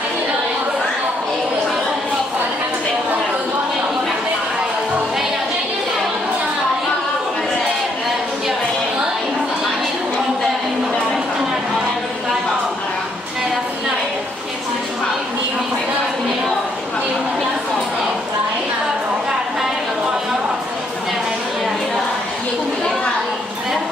ค่ะ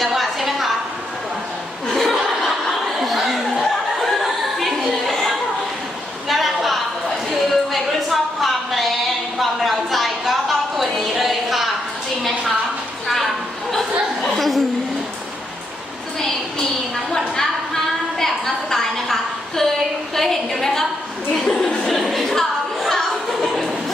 จังหวะ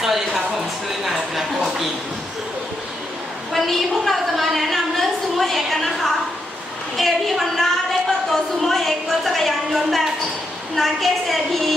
สวัสดีครับ ผมชื่อนายพนักโกกินวันนี้พวกเราจะมาแนะนำเรื่องซูโม่เอ็กกันนะคะ AP Honda ได้เปิดตัวซูโม่เอ็กรถจักรยานยนต์แบบนาเกสเอที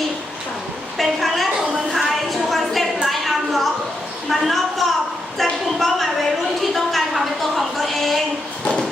เป็นครั้งแรกของเมืองไทยชูคอนเซ็ปต์ไลท์อาร์มล็อกมันนอกกรอบจัดกลุ่มเป้าหมายวัยรุ่นที่ต้องการความเป็นตัวของตัวเอง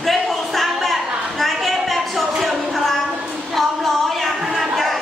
ด้วยโครงสร้างแบบนาเกสแบบโชว์เชียวมีพลัง พร้อมล้อยางขนาดใหญ่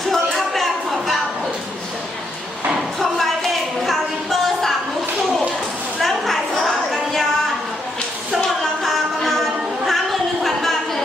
โชว์อัพแบบหัวเก่า คอมไบเบรกคาลิเปอร์สามลูกสูบเริ่มขายสถานกันยา สมุดราคาประมาณ 51,000 บาท ถึง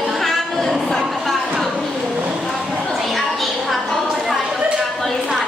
53,000 บาทค่ะ ในอดีตค่ะต้องประธานกรรมการบริษัท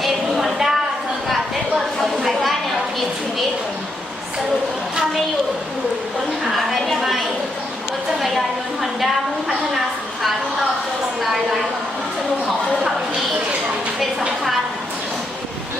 เอ็มฮอนด้าจำกัดได้เปิดตัวภายใต้แนวคิดชีวิต สรุปถ้าไม่หยุดค้นหาอะไรใหม่ๆรถจักรยานยนต์ฮอนด้ามุ่งพัฒนาสินค้าที่ตอบโจทย์สไตล์ไลฟ์สนุกของผู้ขับขี่เป็นสำคัญ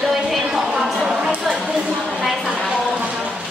โดยเทรนด์ของความสุขให้เกิดขึ้นในสังคม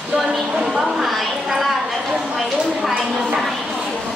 โดยมีกลุ่มเป้าหมายตลาดและกลุ่มวัยรุ่นไทยเมืองไทย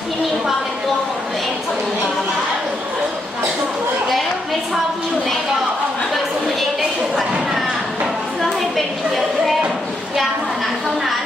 ที่มีความเป็นตัวของตัวเองสูงและไม่ชอบที่อยู่ในกรอบโดยซูมเองได้ถูกพัฒนา เพื่อให้เป็นเพียงแค่ยานพาหนะเท่านั้น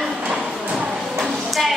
แต่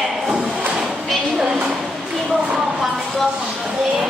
เป็นถึงที่บ่งบอกความเป็น ตัวของตัวเอง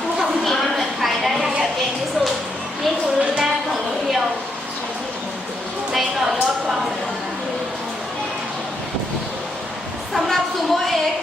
ผู้ขับขี่ไม่เหมือนใครได้อย่างชัดเจนที่สุด นี่คือรุ่นแรกของรถเดียว ในต่อยอดความสำเร็จสำหรับซูโม่เอ็ก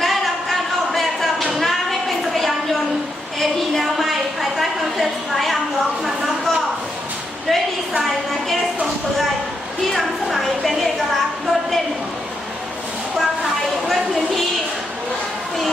ได้รับการออกแบบจากมันหน้าให้เป็นจักรยานยนต์ AT แนวใหม่ ภายใต้คอนเซ็ปต์ไลท์อาร์มล็อกมันนอกกรอบด้วยดีไซน์และเกสทรงเปลือย ที่ล้ำสมัยเป็นเอกลักษณ์โดดเด่นกว่าใครด้วยพื้นที่ฟี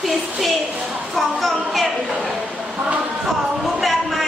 ฟีสปีดของกล่องเก็บ ของรูปแบบใหม่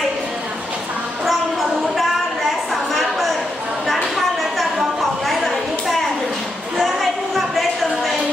กล่องทะลุด้านและสามารถเปิดด้านข้างและจัดวางของได้หลายรูปแบบ เพื่อให้ผู้ขับได้เติมเต็ม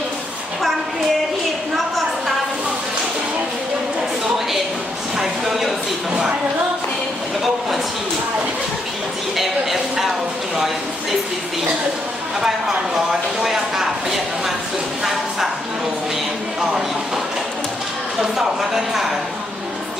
ความครีเอทีฟนอกกรอบสไตล์เป็นของตัวเองโซเอ็นใช้เครื่องยนต์4จังหวะแล้วก็หัวฉีด PGM FL 110 cc ระบายความร้อนด้วยอากาศประหยัดน้ำมันสูง53กิโลเมตรต่อลิตร ทดสอบมาตรฐาน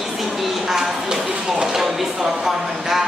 ECE R40 โหมดโดยวิศวกร Honda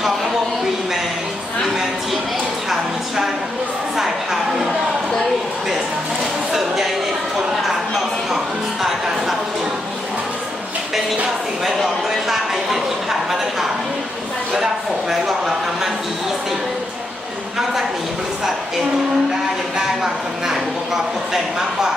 พร้อมระบบ Reman Rematic Transmission สายพานเบสเสริมใยเหล็กทนทานตอบสนองทุกสไตล์การขับขี่เป็นมิตรต่อสิ่งแวดล้อมด้วยค่าไอเดียที่ผ่านมาตรฐาน ระดับ 6 และรองรับน้ำมัน E20 นอกจากนี้บริษัทเอ็นได้ยังได้วางจำหน่ายอุปกรณ์ตกแต่งมากกว่า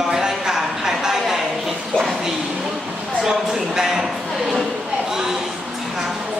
ร้อยรายการ ภายใต้แบรนด์ HPC รวมถึงแบรนด์ e t a c o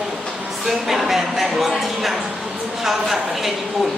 ซึ่งเป็นแบรนด์แต่งรถที่นำเข้าจากประเทศญี่ปุ่น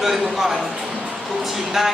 โดยอุปกรณ์ทุกชิ้นได้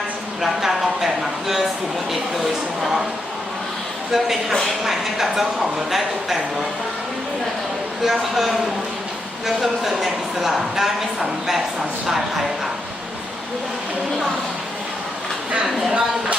รับการออกแบบมาเพื่อสูมเด็ดโดยเฉพาะเพื่อเป็นทางเลือกใหม่ให้กับเจ้าของรถได้ตกแต่งรถเพื่อเพิ่มเพื่อเพิ่มเติมอย่างอิสระได้ไม่ซ้ำแบบซ้ำสไตล์ไทยค่ะอะเดี๋ยวรออยู่ต่อ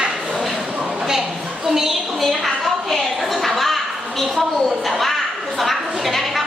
อะโอเคกลุ่มนี้กลุ่มนี้นะคะก็โอเคก็คือถามว่ามี ข้อมูล แต่ว่าคุณสามารถพูดคุยกันได้ไหมคะ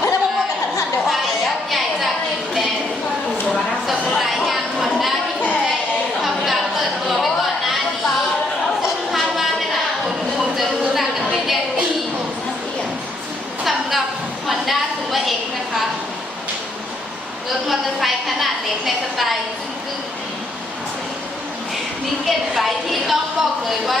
งเก็ตไปที่ต้องบอกเลยว่า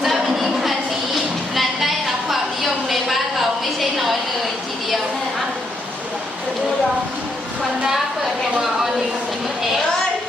เจ้าหญิงคันนี้นั้นได้รับความนิยมในบ้านเราไม่ใช่น้อยเลยทีเดียวคอนด้าเปิดตัวออนิมปิกเอ็ก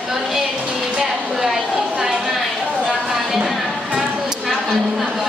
รถเอทีแบบเบื่อที่ไซน์ใหม่ราคาในห้างห้าหมื่นห้าพันสามร้อย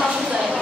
上次。